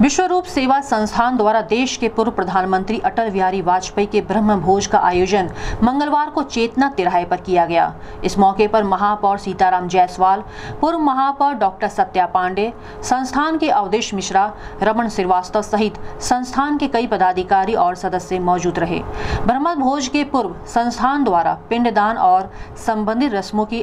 विश्वरूप सेवा संस्थान द्वारा देश के पूर्व प्रधानमंत्री अटल बिहारी वाजपेयी के ब्रह्म भोज का आयोजन मंगलवार को चेतना तिराहे पर किया गया। इस मौके पर महापौर सीताराम जायसवाल, पूर्व महापौर डॉक्टर सत्या पांडे, संस्थान के अवधेश मिश्रा, रमन श्रीवास्तव सहित संस्थान के कई पदाधिकारी और सदस्य मौजूद रहे। ब्रह्म भोज के पूर्व संस्थान द्वारा पिंडदान और संबंधित रस्मों की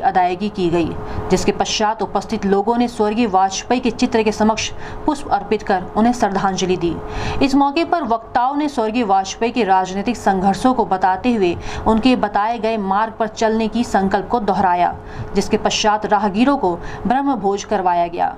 अदायगी की गई, जिसके पश्चात उपस्थित लोगों ने स्वर्गीय वाजपेयी के चित्र के समक्ष पुष्प अर्पित कर उन्हें श्रद्धांजलि दी। इस मौके पर वक्ताओं ने स्वर्गीय वाजपेयी के राजनीतिक संघर्षों को बताते हुए उनके बताए गए मार्ग पर चलने की संकल्प को दोहराया जिसके पश्चात राहगीरों को ब्रह्म भोज करवाया गया।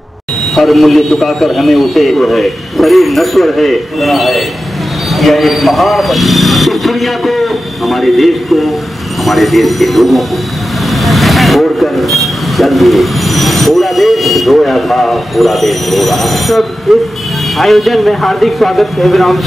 हर मूल्य चुकाकर हमें उसे है शरीर नश्वर है। है यह एक महान दुनिया को हमारे देश को हमारे देश के लोगों को छोड़कर चल दिए पूरा देश रोया था पूरा देश रो रहा है। सब इस आयोजन में हार्दिक स्वागत है विराम।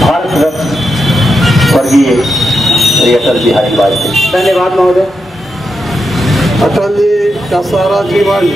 भारत रत्न स्वर्गीय अटल बिहारी वाजपेयी। धन्यवाद महोदय। अटल जी का सारा जीवन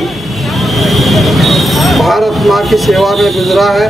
भारत माँ की सेवा में गुजरा है।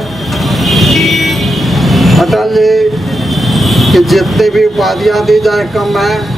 अटल जी की जितनी भी उपाधियाँ दी जाए कम है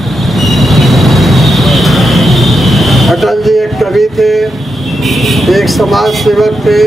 अटल जी एक कवि थे, एक समाज सेवक थे,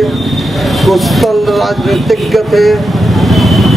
कुशल राजनीतिज्ञ थे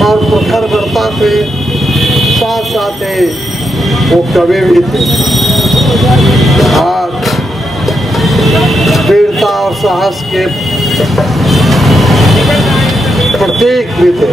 और प्रखर वक्ता थे। साथ साथ वो कवि भी थे। और वीरता और साहस के प्रतीक भी थे।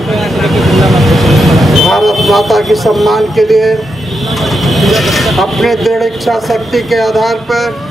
भारत माता के सम्मान के लिए अपने दृढ़ इच्छा शक्ति के आधार पर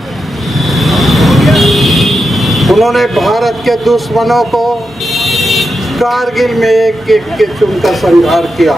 उन्होंने भारत के दुश्मनों को कारगिल में एक एक के चुनकर संहार किया।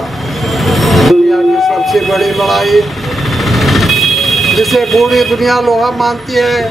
दुनिया की सबसे बड़ी लड़ाई, जिसे पूरी दुनिया लोहा मानती है,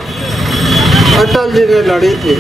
अटल जी ने लड़ी थी,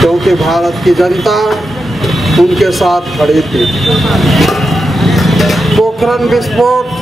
क्योंकि भारत की जनता उनके साथ खड़ी थी। पोखरण विस्फोट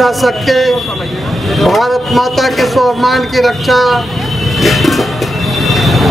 दृढ़ इच्छा भारत माता के स्वाभिमान की रक्षा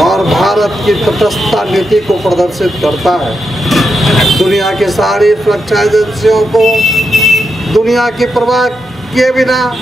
और भारत की तटस्थता नीति को प्रदर्शित करता है। दुनिया के सारी सुरक्षा एजेंसियों को, दुनिया की परवाह किए बिना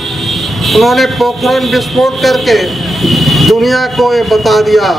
उन्होंने पोखरण विस्फोट करके दुनिया को ये बता दिया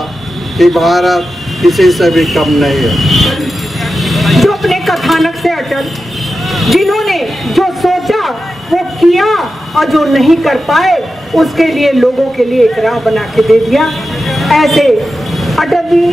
कि भारत किसी से भी कम नहीं है। जो अपने कथानक से अटल किया और जो नहीं कर पाए, उसके लिए लोगों के लिए एक राह बना के दे दिया। ऐसे अटल जी,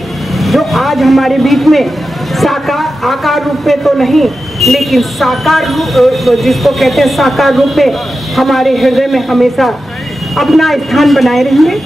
जो आज हमारे बीच में साकार, आकार रूप में तो नहीं, लेकिन साकार रूप जिसको कहते हैं साकार रूप में हमारे हृदय में हमेशा अपना स्थान बनाए रहेंगे।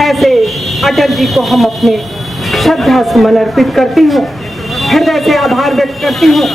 ऐसे अटल जी को हम अपने श्रद्धा सुमन अर्पित करती हूँ। हृदय से आभार व्यक्त करती हूँ।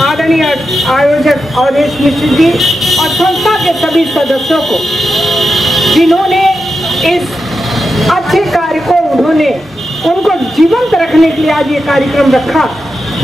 आदरणीय आयोजक अवधेश मिश्र जी और संस्था के सभी सदस्यों को, जिन्होंने इस अच्छे कार्य को, उन्होंने उनको जीवंत रखने के लिए आज ये कार्यक्रम रखा।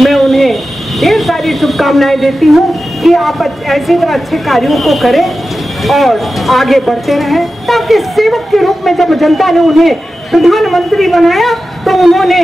मैं उन्हें ढेर सारी शुभकामनाएँ देती हूँ कि आप ऐसे तरह अच्छे कार्यों को करें और आगे बढ़ते रहें, ताकि सेवक के रूप में जब जनता ने उन्हें प्रधानमंत्री बनाया तो उन्होंने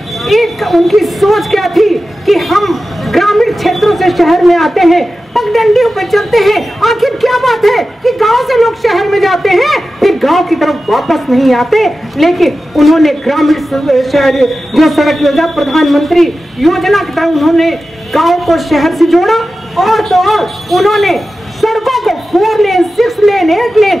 एक उनकी सोच क्या थी कि हम ग्रामीण क्षेत्रों से शहर में आते हैं, पगडंडियों पर चलते हैं? आखिर क्या बात है कि गाँव से लोग शहर में जाते हैं? फिर गाँव की तरफ़ वापस नहीं आते, लेकिन उन्होंने ग्रामीण शहर जो सड़क योजना प्रधानमंत्री योजना की तरह उन्होंने गाँव को शहर से जोड़ा, और तो और उन्होंने सड़कों को four lane, six lane, eight lane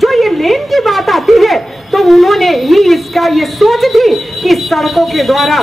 जो ये लेन की बात आती है तो उन्होंने ही इसका, ये सोच थी कि सड़कों के द्वारा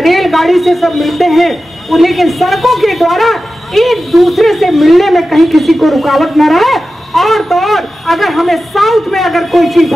रेलगाड़ी से सब मिलते हैं लेकिन सड़कों के द्वारा एक दूसरे से मिलने में कहीं किसी को रुकावट न रहे। और तो और, अगर हमें साउथ में अगर कोई चीज़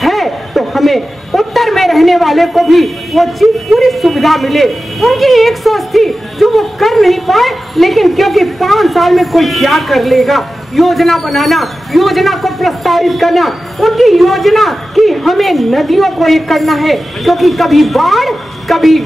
है तो हमें उत्तर में रहने वाले को भी वो चीज़ पूरी सुविधा मिले। उनकी एक सोच थी जो वो कर नहीं पाए, लेकिन क्योंकि पाँच साल में कोई क्या कर लेगा? योजना बनाना, योजना को प्रस्तावित करना, उनकी योजना की हमें नदियों को एक करना है, क्योंकि कभी बाढ़, कभी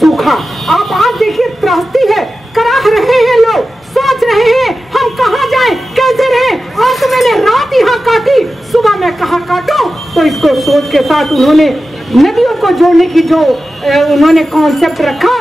सूखा। आप आज देखिए त्रास्ती है करा रहे हैं लोग, सोच रहे हैं, हम कहा जाए, कैसे रहे? और तो मैंने रात यहाँ काटी, सुबह मैं कहा काटो? तो इसको सोच के साथ उन्होंने नदियों को जोड़ने की जो उन्होंने कॉन्सेप्ट रखा,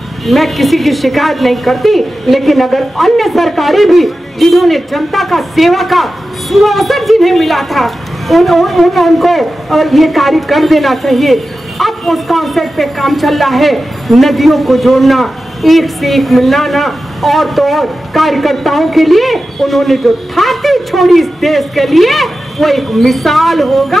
मैं किसी की शिकायत नहीं करती, लेकिन अगर अन्य सरकारें भी जिन्होंने जनता का सेवा का सुअवसर जिन्हें मिला था उन, उन, उन उनको ये कार्य कर देना चाहिए। अब उस कॉन्सेप्ट पे काम चल रहा है। नदियों को जोड़ना एक से एक मिलाना और तो और कार्यकर्ताओं के लिए उन्होंने जो थाती छोड़ी इस देश के लिए वो एक मिसाल होगा।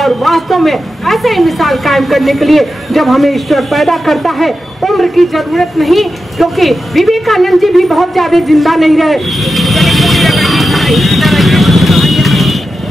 और वास्तव में ऐसे ही मिसाल कायम करने के लिए जब हमें ईश्वर पैदा करता है उम्र की ज़रूरत नहीं क्योंकि विवेकानंद जी भी बहुत ज़्यादा ज़िंदा नहीं रहे।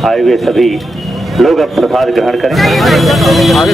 आए हुए सभी लोग अब प्रसाद ग्रहण करें। आगे